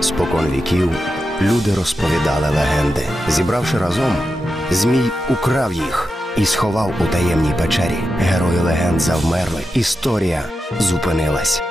Спокон віків люди розповідали легенди. Зібравши разом, Змій украв їх і сховав у таємній печері. Герої легенд завмерли. Історія зупинилась.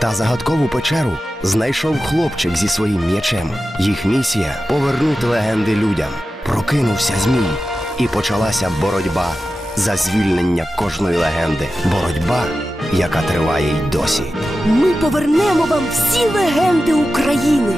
Та загадкову печеру знайшов хлопчик зі своїм м'ячем. Їх місія повернути легенди людям. Прокинувся Змій, і почалася боротьба за звільнення кожної легенди. Боротьба, яка триває й досі. Ми повернемо вам всі легенди України.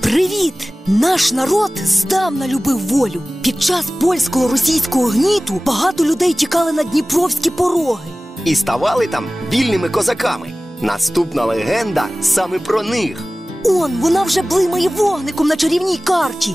Привіт! Наш народ здавна любив волю. Під час польського російського гніту багато людей тікали на дніпровські пороги. І ставали там вільними козаками. Наступна легенда саме про них. Он вона вже блимає вогником на чарівній карті.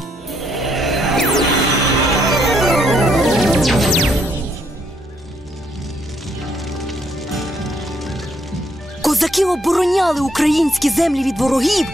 Обороняли українські землі від ворогів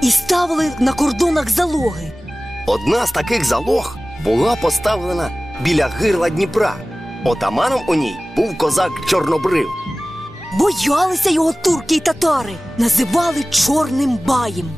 і ставили на кордонах залоги. Одна з таких залог була поставлена біля гирла Дніпра. Отаманом у ній був козак Чорнобрив. Боялися його турки й татари, називали чорним баєм.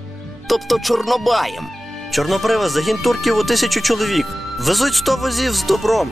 тобто Чорнобаєм. Чорнобрива загін турків у тисячу чоловік. Везуть сто возів з добром.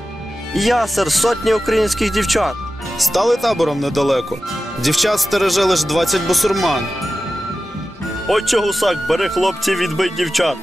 Ясер, сотні українських дівчат. Стали табором недалеко. Дівчат стереже лиш 20 бусурман. Отче гусак, бери хлопців, відбий дівчат,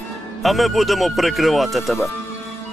а ми будемо прикривати тебе.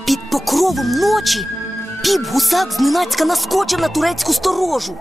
Під покровом ночі піп гусак зненацька наскочив на турецьку сторожу.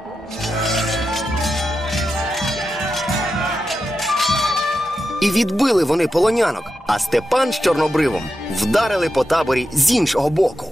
І відбили вони полонянок, а Степан з Чорнобривом вдарили по таборі з іншого боку.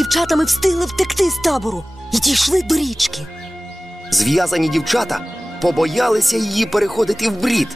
Дівчатами встигли втекти з табору і дійшли до річки. Зв'язані дівчата побоялися її переходити в брід.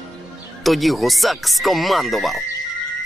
Тоді гусак скомандував.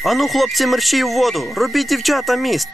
Ану, хлопці, мерщій в воду, робіть дівчата міст.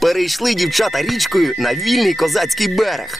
Перейшли дівчата річкою на вільний козацький берег.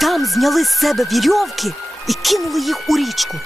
Там зняли з себе вірьовки і кинули їх у річку.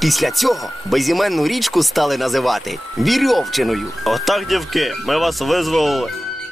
Після цього безіменну річку стали називати Вірьовчиною. Отак, дівки, ми вас визволили.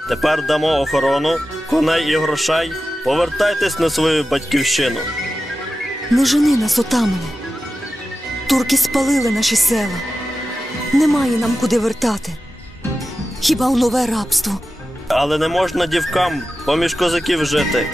Тепер дамо охорону, коней і грошей. Повертайтесь на свою батьківщину. Не жени нас, отамане. Турки спалили наші села. Немає нам куди вертати. Хіба у нове рабство? Але не можна дівкам поміж козаків жити.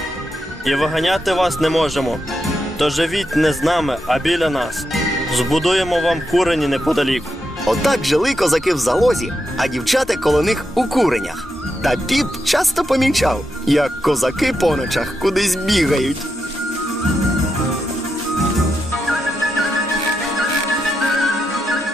І виганяти вас не можемо. То живіть не з нами, а біля нас. Збудуємо вам курені неподалік. Отак жили козаки в залозі, а дівчата коло них у куренях. Та піп часто помічав, як козаки по ночах кудись бігають.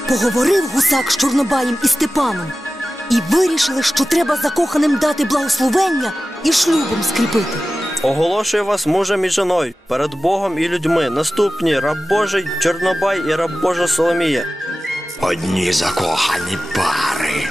Поговорив гусак з Чорнобаєм і Степаном і вирішили, що треба закоханим дати благословення і шлюбом скріпити. Оголошую вас мужем і жіною перед Богом і людьми. Наступні раб Божий Чорнобай і раб Божа Соломія. Одні закохані пари.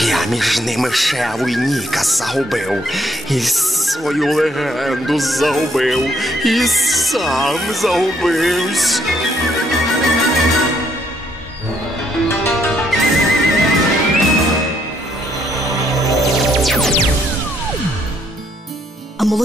Я між ними Шеву і Ніка загубив, і свою легенду загубив, і сам загубився.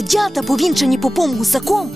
А повінчені попом гусаком,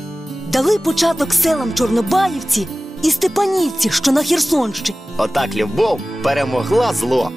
дали початок селам Чорнобаївці і Степанівці, що на Херсонщині. Отак любов перемогла зло.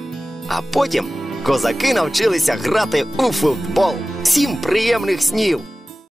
А потім козаки навчилися грати у футбол. Всім приємних снів!